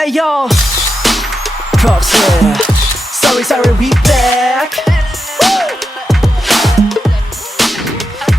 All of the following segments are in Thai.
Ayo, Proxy. Sorry, sorry, we back.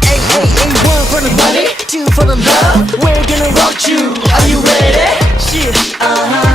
Hey, hey, hey, one for the money, two for the love. We're gonna rock you. Are you ready? Shit, uh huh.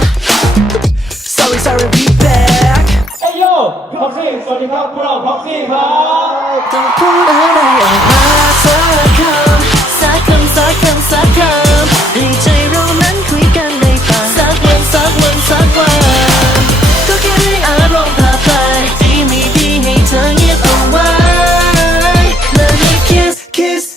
Sorry, sorry, we back. เอ้ยโยพ็อกซี่ สวัสดีครับพวกเราพ็อกซี่ครับ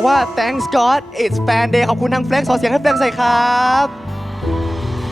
ราะว่า thanks God it's fan day ขอบคุณทาง Flex ขอเสียงให้ Flex ใส่ครับ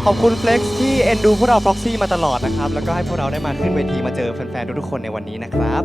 ขอบคุณ Flex ที่เอ็นดูพวกเรา Proxy มาตลอดนะครับ แล้วก็ให้พวกเราได้มาขึ้นเวทีมาเจอแฟนๆทุกๆคนในวันนี้นะครับ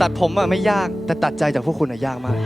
ตัดผมอะไม่ยากแต่ตัดใจจากพวกคุณอะยากมาก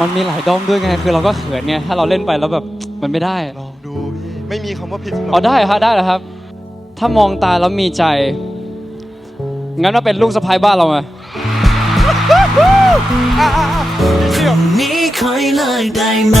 มันมีหลายด้อมด้วยไง คือเราก็เขินไงถ้าเราเล่นไปแล้วแบบ มันไม่ได้ ลองดูพี่ไม่มีคำว่าผิดสำหรัเอาได้ครับได้เหรอครับ ถ้ามองตาแล้วมีใจ งั้นมาเป็นลูกสะพ้ายบ้านเราไหม นี้คอยเลยได้ไหม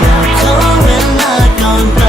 อยากขอเวลาก่อนไป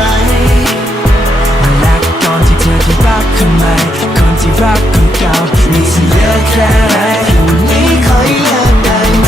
แลก่อนที่เธอจะรักคนใหม่คนที่รักคนเก่ามีเสียแค่ไหนวันนี้คอยเลิกได้ไหม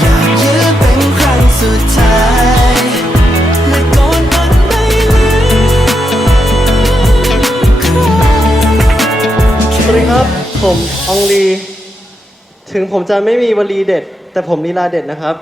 อยากยืนเป็นครั้งสุดท้าย และก่อนมันไม่เหลือใคร สวัสดีครับ ผมองลี ถึงผมจะไม่มีวลีเด็ด แต่ผมลีลาเด็ดนะครับ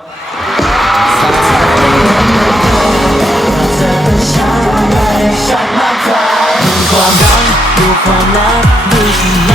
ความรักดูความลับดูที่ไหน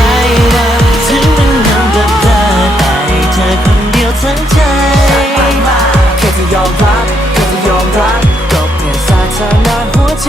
นะถึงมันนำกับเธอแต่เธอคนเดียวทั้งใจแค่จะยอมรับแค่จะยอมรับก็เปลี่ยนสถานะหัวใจ